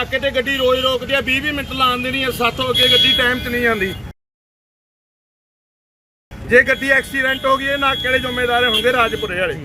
ਨਾਕੇ ਤੇ ਗੱਡੀ ਰੋਜ਼ ਰੋਕਦੀ ਆ 20 20 ਮਿੰਟ ਲਾਉਣ ਦੇਣੀ ਆ ਸਾਥੋਂ ਅੱਗੇ ਗੱਡੀ ਟਾਈਮ 'ਚ ਨਹੀਂ ਆਉਂਦੀ। ਜੇ ਗੱਡੀ ਐਕਸੀਡੈਂਟ ਹੋ ਗਈ ਇਹ ਨਾਕੇ ਵਾਲੇ ਜ਼ਿੰਮੇਦਾਰ ਹੋਣਗੇ ਰਾਜਪੁਰੇ ਵਾਲੇ?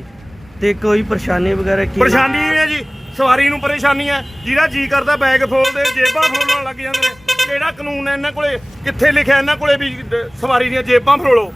ਤੇ ਕੋਈ ਪਰੇਸ਼ਾਨੀ ਵਗੈਰਾ ਕੀ ਪਰੇਸ਼ਾਨੀ ਹੈ ਜੀ ਸਵਾਰੀ ਨੂੰ ਪਰੇਸ਼ਾਨੀ ਹੈ ਜਿਹਦਾ ਜੀ ਕਰਦਾ ਬੈਗ ਫੋਲਦੇ ਜੇਬਾਂ ਫਰੋਲਣ ਲੱਗ ਜਾਂਦੇ ਨੇ। ਕਿਹੜਾ ਕਾਨੂੰਨ ਹੈ ਇਹਨਾਂ ਕੋਲੇ? ਕਿੱਥੇ ਲਿਖਿਆ ਇਹਨਾਂ ਕੋਲੇ ਵੀ ਦ- ਸਵਾਰੀ ਦੀਆਂ ਜੇਬਾਂ ਫਰੋਲੋ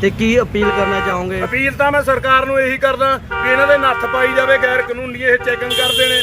ਤੇ ਕੀ ਅਪੀਲ ਕਰਨਾ ਚਾਹੋਗੇ? ਅਪੀਲ ਤਾਂ ਮੈਂ ਸਰਕਾਰ ਨੂੰ ਇਹੀ ਕਰਦਾ ਵੀ ਇਹਨਾਂ ਦੇ ਨੱਥ ਪਾਈ ਜਾਵੇ ਗੈਰ ਕਾਨੂੰਨੀ ਇਹ ਚੈਕਿੰਗ ਕਰਦੇ ਨੇ।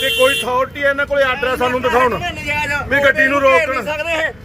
ਤੇ ਕੋਈ ਅਥਾਰਟੀ ਇਹਨਾਂ ਕੋਲੇ ਆਰਡਰ ਸਾਨੂੰ ਦਿਖਾਉਣ। ਵੀ ਗੱਡੀ ਨੂੰ ਰੋਕਣ।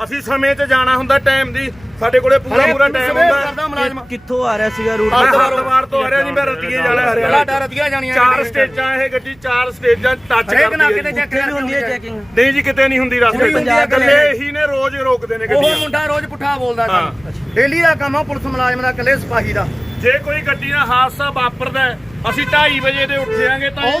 ਅਸੀਂ ਸਮੇਂ 'ਚ ਜਾਣਾ ਹੁੰਦਾ ਟਾਈਮ ਦੀ। ਸਾਡੇ ਕੋਲੇ ਪੂਰਾ ਪੂਰਾ ਟਾਈਮ ਹੁੰਦਾ। ਕਿੱਥੋਂ ਆ ਰਿਹਾ ਸੀਗਾ ਰੂਟ? ਹਰਦਵਾਰ ਤੋਂ ਆ ਰਿਹਾ ਜੀ ਮੈਂ ਰਤੀਏ ਜਾਣਾ ਹਰਿਆਣਾ ਰਤੀਆਂ ਜਾਣੀਆਂ ਚਾਰ ਸਟੇਜਾਂ ਇਹ ਗੱਡੀ ਚਾਰ ਸਟੇਜਾਂ ਟੱਚ ਕਰਦੀ ਹੈ ਤੇ ਜੀ। ਚੈੱਕ ਕਿੱਥੇ ਹੁੰਦੀ ਹੈ ਚੈਕਿੰਗ ਨਹੀਂ ਜੀ ਕਿਤੇ ਨਹੀਂ ਹੁੰਦੀ ਰਸਤੇ ਪੰਜਾਬ ਇਕੱਲੇ ਦੇ- ਇਹੀ ਨੇ ਰੋਜ਼ ਰੋਕਦੇ ਨੇ ਉਹ ਗੱਡੀਆਂ। ਮੁੰਡਾ ਰੋਜ਼ ਪੁੱਠਾ ਬੋਲਦਾ ਹਾਂ। ਸੀ। ਡੇਲੀ ਦਾ ਕੰਮ ਆ ਪੁਲਿਸ ਮੁਲਾਜ਼ਮ ਦਾ ਇਕੱਲੇ ਸਿਪਾਹੀ ਦਾ। ਜੇ ਕੋਈ ਗੱਡੀ ਨਾਲ ਹਾਦਸਾ ਵਾਪਰਦਾ ਹੈ, ਅਸੀਂ 2:30 ਵਜੇ ਦੇ ਉੱਠ ਜਾਾਂਗੇ ਤਾਂ ਉਹ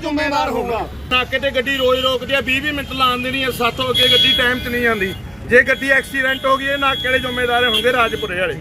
ਜ਼ਿੰਮੇਵਾਰ ਹੋਊਗਾ। ਨਾਕੇ ਤੇ ਗੱਡੀ ਰੋਜ਼ ਰੋਕਦੀ ਆ 20 20 ਮਿੰਟ ਲਾਉਣ ਦੇਣੀ ਆ ਸਾਥੋਂ ਅੱਗੇ ਗੱਡੀ ਟਾਈਮ 'ਚ ਨਹੀਂ ਆਉਂਦੀ। ਜੇ ਗੱਡੀ ਐਕਸੀਡੈਂਟ ਹੋ ਗਈ ਇਹ ਨਾਕੇ ਵਾਲੇ ਜ਼ਿੰਮੇਦਾਰ ਹੋਣਗੇ ਰਾਜਪੁਰੇ ਵਾਲੇ।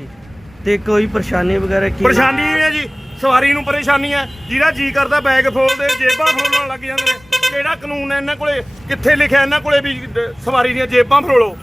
ਤੇ ਕੋਈ ਪਰੇਸ਼ਾਨੀ ਵਗੈਰਾ ਕੀ ਪਰੇਸ਼ਾਨੀ ਹੈ ਜੀ ਸਵਾਰੀ ਨੂੰ ਪਰੇਸ਼ਾਨੀ ਹੈ ਜਿਹਦਾ ਜੀ ਕਰਦਾ ਬੈਗ ਫੋਲਦੇ ਜੇਬਾਂ ਫਰੋਲਣ ਲੱਗ ਜਾਂਦੇ ਨੇ। ਕਿਹੜਾ ਕਾਨੂੰਨ ਹੈ ਇਹਨਾਂ ਕੋਲੇ? ਕਿੱਥੇ ਲਿਖਿਆ ਇਹਨਾਂ ਕੋਲੇ ਵੀ ਸਵਾਰੀ ਦੀਆਂ ਜੇਬਾਂ ਫਰੋਲੋ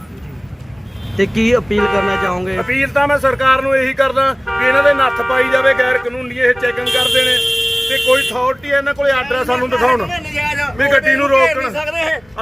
ਤੇ ਕੀ ਅਪੀਲ ਕਰਨਾ ਚਾਹੋਗੇ? ਅਪੀਲ ਤਾਂ ਮੈਂ ਸਰਕਾਰ ਨੂੰ ਇਹੀ ਕਰਦਾ ਵੀ ਇਹਨਾਂ ਦੇ ਨੱਥ ਪਾਈ ਜਾਵੇ ਗੈਰ ਕਾਨੂੰਨੀ ਇਹ ਚੈਕਿੰਗ ਕਰਦੇ ਨੇ ਤੇ ਕੋਈ ਅਥਾਰਟੀ ਇਹਨਾਂ ਕੋਲੇ ਆਰਡਰ ਸਾਨੂੰ ਦਿਖਾਉਣ। ਵੀ ਗੱਡੀ ਨੂੰ ਰੋਕਣ।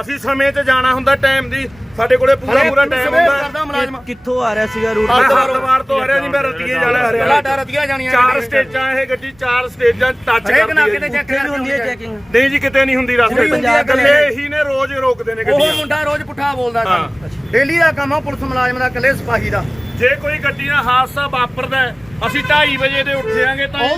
ਅਸੀਂ ਸਮੇਂ 'ਚ ਜਾਣਾ ਹੁੰਦਾ ਟਾਈਮ ਦੀ। ਸਾਡੇ ਕੋਲੇ ਪੂਰਾ ਪੂਰਾ ਟਾਈਮ ਹੁੰਦਾ। ਕਿੱਥੋਂ ਆ ਰਿਹਾ ਸੀਗਾ ਰੂਟ ਹਰਦਵਾਰ ਤੋਂ ਆ ਰਿਹਾ ਜੀ ਮੈਂ ਰਤੀਏ ਜਾਣਾ ਹਰਿਆਣਾ ਰਤੀਆਂ ਜਾਣੀਆਂ ਚਾਰ ਸਟੇਜਾਂ ਇਹ ਗੱਡੀ ਚਾਰ ਸਟੇਜਾਂ ਟੱਚ ਕਰਦੀ ਹੈ ਤੇ ਜੀ। ਚੈੱਕ ਕਿੱਥੇ ਹੁੰਦੀ ਹੈ ਚੈਕਿੰਗ ਨਹੀਂ ਜੀ ਕਿਤੇ ਨਹੀਂ ਹੁੰਦੀ ਰਸਤੇ ਨਹੀਂ ਹੁੰਦੀ ਹੈ, ਨੇ ਰੋਜ਼ ਰੋਕਦੇ ਨੇ ਉਹ ਗੱਡੀਆਂ ਮੁੰਡਾ ਰੋਜ਼ ਪੁੱਠਾ ਬੋਲਦਾ ਹਾਂ। ਸੀ ਡੇਲੀ ਦਾ ਕੰਮ ਆ ਪੁਲਿਸ ਮੁਲਾਜ਼ਮ ਦਾ ਇਕੱਲੇ ਸਿਪਾਹੀ ਦਾ। ਜੇ ਕੋਈ ਗੱਡੀ ਨਾਲ ਹਾਦਸਾ ਵਾਪਰਦਾ ਅਸੀਂ 2:30 ਵਜੇ ਦੇ ਉੱਠ ਜਾਾਂਗੇ ਤਾਂ ਉਹ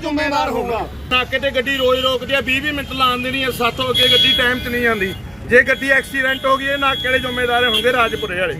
ਜ਼ਿੰਮੇਵਾਰ ਹੋਊਗਾ। ਨਾਕੇ ਤੇ ਗੱਡੀ ਰੋਜ਼ ਰੋਕਦੀ ਆ 20 20 ਮਿੰਟ ਲਾਉਣ ਦੇਣੀ ਆ ਸਾਥੋਂ ਅੱਗੇ ਗੱਡੀ ਟਾਈਮ 'ਚ ਨਹੀਂ ਆਉਂਦੀ। ਜੇ ਗੱਡੀ ਐਕਸੀਡੈਂਟ ਹੋ ਗਈ ਇਹ ਨਾਕੇ ਵਾਲੇ ਜ਼ਿੰਮੇਦਾਰ ਹੋਣਗੇ ਰਾਜਪੁਰੇ ਵਾਲੇ।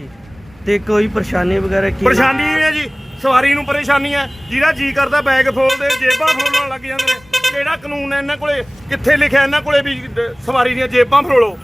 ਤੇ ਕੋਈ ਪਰੇਸ਼ਾਨੀ ਵਗੈਰਾ ਕੀ ਪਰੇਸ਼ਾਨੀ ਹੈ ਜੀ ਸਵਾਰੀ ਨੂੰ ਪਰੇਸ਼ਾਨੀ ਹੈ ਜਿਹਦਾ ਜੀ ਕਰਦਾ ਬੈਗ ਫੋਲਦੇ ਜੇਬਾਂ ਫਰੋਲਣ ਲੱਗ ਜਾਂਦੇ ਨੇ। ਕਿਹੜਾ ਕਾਨੂੰਨ ਹੈ ਇਹਨਾਂ ਕੋਲੇ? ਕਿੱਥੇ ਲਿਖਿਆ ਇਹਨਾਂ ਕੋਲੇ ਵੀ ਸਵਾਰੀ ਦੀਆਂ ਜੇਬਾਂ ਫਰੋਲੋ?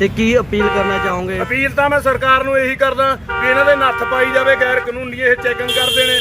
ਤੇ ਕੀ ਅਪੀਲ ਕਰਨਾ ਚਾਹੋਗੇ? ਅਪੀਲ ਤਾਂ ਮੈਂ ਸਰਕਾਰ ਨੂੰ ਇਹੀ ਕਰਦਾ ਵੀ ਇਹਨਾਂ ਦੇ ਨੱਥ ਪਾਈ ਜਾਵੇ ਗੈਰ ਕਾਨੂੰਨੀ ਇਹ ਚੈਕਿੰਗ ਕਰਦੇ ਨੇ।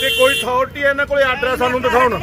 ਤੇ ਕੋਈ ਅਥਾਰਟੀ ਇਹਨਾਂ ਕੋਲੇ ਆਰਡਰ ਸਾਨੂੰ ਦਿਖਾਉਣ।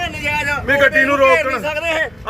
ਵੀ ਗੱਡੀ ਨੂੰ ਰੋਕਣ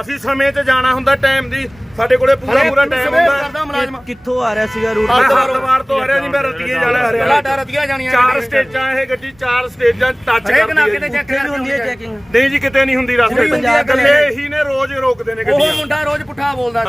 ਅਸੀਂ ਸਮੇਂ 'ਚ ਜਾਣਾ ਹੁੰਦਾ ਟਾਈਮ ਦੀ। ਸਾਡੇ ਕੋਲੇ ਪੂਰਾ ਪੂਰਾ ਟਾਈਮ ਹੁੰਦਾ। ਕਿੱਥੋਂ ਆ ਰਿਹਾ ਸੀਗਾ ਰੂਟ? ਹਰਦਵਾਰ ਤੋਂ ਆ ਰਿਹਾ ਜੀ ਮੈਂ ਰਤੀਏ ਜਾਣਾ ਹਰਿਆਣਾ। ਰਤੀਆਂ ਜਾਣੀਆਂ ਚਾਰ ਸਟੇਜਾਂ ਇਹ ਗੱਡੀ ਚਾਰ ਸਟੇਜਾਂ ਟੱਚ ਕਰਦੀ ਹੈ ਤੇ ਜੀ। ਚੈੱਕ ਕਿੱਥੇ ਹੁੰਦੀ ਹੈ ਚੈਕਿੰਗ ਨਹੀਂ ਜੀ ਕਿਤੇ ਨਹੀਂ ਹੁੰਦੀ ਰਸਤੇ ਪੰਜਾਬ ਦੇ- ਇਕੱਲੇ ਇਹੀ ਨੇ ਰੋਜ਼ ਰੋਕਦੇ ਨੇ ਉਹ ਗੱਡੀਆਂ ਮੁੰਡਾ ਰੋਜ਼ ਪੁੱਠਾ ਬੋਲਦਾ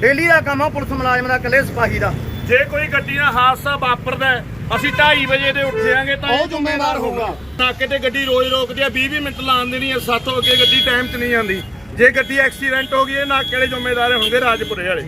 ਡੇਲੀ ਦਾ ਕੰਮ ਆ ਪੁਲਿਸ ਮੁਲਾਜ਼ਮ ਦਾ ਇਕੱਲੇ ਸਿਪਾਹੀ ਦਾ। ਜੇ ਕੋਈ ਗੱਡੀ ਨਾਲ ਹਾਦਸਾ ਵਾਪਰਦਾ ਅਸੀਂ 2:30 ਵਜੇ ਦੇ ਉੱਠ ਜਾਾਂਗੇ ਤਾਂ ਉਹ ਜ਼ਿੰਮੇਵਾਰ ਹੋਊਗਾ। ਨਾਕੇ ਤੇ ਗੱਡੀ ਰੋਜ਼ ਰੋਕਦੀ ਆ 20 20 ਮਿੰਟ ਲਾਉਣ ਦੇਣੀ ਆ ਸਾਥੋਂ ਅੱਗੇ ਗੱਡੀ ਟਾਈਮ 'ਚ ਨਹੀਂ ਆਉਂਦੀ। ਜੇ ਗੱਡੀ ਐਕਸੀਡੈਂਟ ਹੋ ਗਈ ਇਹ ਨਾਕੇ ਵਾਲੇ ਜ਼ਿੰਮੇਦਾਰ ਹੋਣਗੇ ਰਾਜਪੁਰੇ ਵਾਲੇ।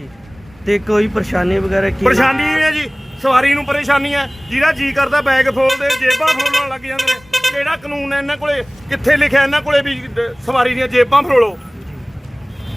ਤੇ ਕੋਈ ਪਰੇਸ਼ਾਨੀ ਵਗੈਰਾ ਕੀ ਪਰੇਸ਼ਾਨੀ ਹੈ ਜੀ ਸਵਾਰੀ ਨੂੰ ਪਰੇਸ਼ਾਨੀ ਹੈ ਜਿਹਦਾ ਜੀ ਕਰਦਾ ਬੈਗ ਫੋਲਦੇ ਜੇਬਾਂ ਫਰੋਲਣ ਲੱਗ ਜਾਂਦੇ ਨੇ। ਕਿਹੜਾ ਕਾਨੂੰਨ ਹੈ ਇਹਨਾਂ ਕੋਲੇ? ਕਿੱਥੇ ਲਿਖਿਆ ਇਹਨਾਂ ਕੋਲੇ ਵੀ ਸਵਾਰੀ ਦੀਆਂ ਜੇਬਾਂ ਫਰੋਲੋ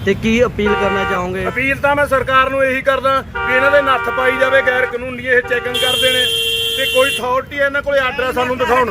ਤੇ ਕੀ ਅਪੀਲ ਕਰਨਾ ਚਾਹੋਗੇ? ਅਪੀਲ ਤਾਂ ਮੈਂ ਸਰਕਾਰ ਨੂੰ ਇਹੀ ਕਰਦਾ ਵੀ ਇਹਨਾਂ ਦੇ ਨੱਥ ਪਾਈ ਜਾਵੇ ਗੈਰ ਕਾਨੂੰਨੀ ਇਹ ਚੈਕਿੰਗ ਕਰਦੇ ਨੇ। ਤੇ ਕੋਈ ਅਥਾਰਟੀ ਇਹਨਾਂ ਕੋਲੇ ਆਰਡਰ ਸਾਨੂੰ ਦਿਖਾਉਣ।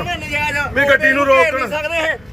ਵੀ ਗੱਡੀ ਨੂੰ ਰੋਕਣ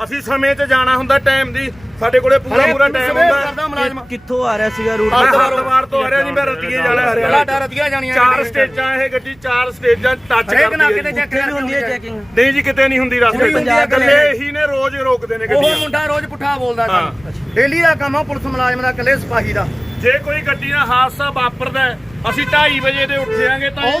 ਅਸੀਂ ਸਮੇਂ 'ਚ ਜਾਣਾ ਹੁੰਦਾ ਟਾਈਮ ਦੀ। ਸਾਡੇ ਕੋਲੇ ਪੂਰਾ ਪੂਰਾ ਟਾਈਮ ਹੁੰਦਾ। ਕਿੱਥੋਂ ਆ ਰਿਹਾ ਸੀਗਾ ਰੂਟ ਹਰਦਵਾਰ ਤੋਂ ਆ ਰਿਹਾ ਜੀ ਮੈਂ ਰਤੀਏ ਜਾਣਾ ਹਰਿਆਣਾ ਰਤੀਆਂ ਜਾਣੀਆਂ ਚਾਰ ਸਟੇਜਾਂ ਇਹ ਗੱਡੀ ਚਾਰ ਸਟੇਜਾਂ ਟੱਚ ਕਰਦੀ ਹੈ ਤੇ ਜੀ। ਚੈੱਕ ਕਿੱਥੇ ਹੁੰਦੀ ਹੈ ਚੈਕਿੰਗ ਨਹੀਂ ਜੀ ਕਿਤੇ ਨਹੀਂ ਹੁੰਦੀ ਰਸਤੇ ਪੰਜਾਬ ਦੇ- ਇਕੱਲੇ ਇਹੀ ਨੇ ਰੋਜ਼ ਰੋਕਦੇ ਨੇ ਉਹ ਗੱਡੀਆਂ ਮੁੰਡਾ ਰੋਜ਼ ਪੁੱਠਾ ਬੋਲਦਾ ਹਾਂ। ਸੀ ਡੇਲੀ ਦਾ ਕੰਮ ਆ ਪੁਲਿਸ ਮੁਲਾਜ਼ਮ ਦਾ ਇਕੱਲੇ ਸਿਪਾਹੀ ਦਾ। ਜੇ ਕੋਈ ਗੱਡੀ ਨਾਲ ਹਾਦਸਾ ਵਾਪਰਦਾ ਹੈ, ਅਸੀਂ 2:30 ਵਜੇ ਦੇ ਉੱਠ ਜਾਾਂਗੇ ਤਾਂ ਉਹ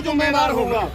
ਜ਼ਿੰਮੇਵਾਰ ਹੋਊਗਾ।